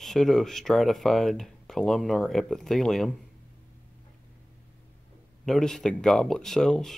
pseudostratified columnar epithelium. Notice the goblet cells,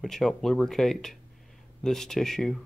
which help lubricate this tissue.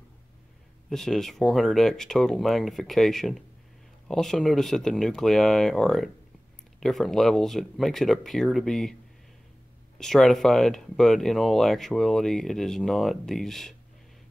This is 400x total magnification. Also notice that the nuclei are at different levels. It makes it appear to be stratified, but in all actuality it is not. These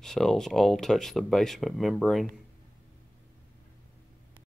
cells all touch the basement membrane.